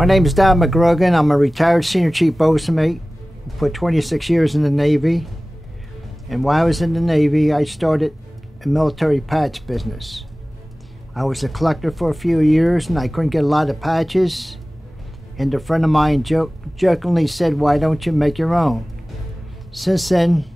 My name is Don McGrogan. I'm a retired senior chief bosun boatswain. Put 26 years in the Navy. And while I was in the Navy, I started a military patch business. I was a collector for a few years and I couldn't get a lot of patches. And a friend of mine joke, jokingly said, Why don't you make your own? Since then,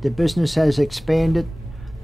the business has expanded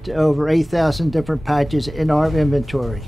to over 8,000 different patches in our inventory.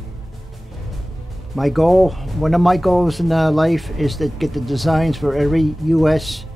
My goal, one of my goals in uh, life is to get the designs for every U.S.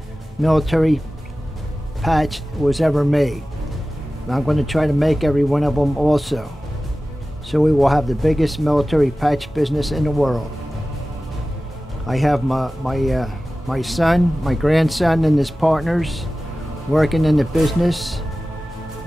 military patch that was ever made. And I'm going to try to make every one of them also. So we will have the biggest military patch business in the world. I have my my uh, my son, my grandson, and his partners working in the business.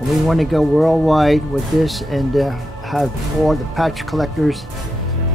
And we want to go worldwide with this and uh, have all the patch collectors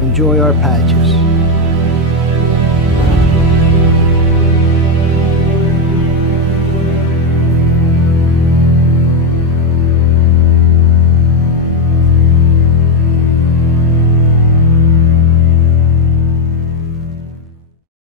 enjoy our patches.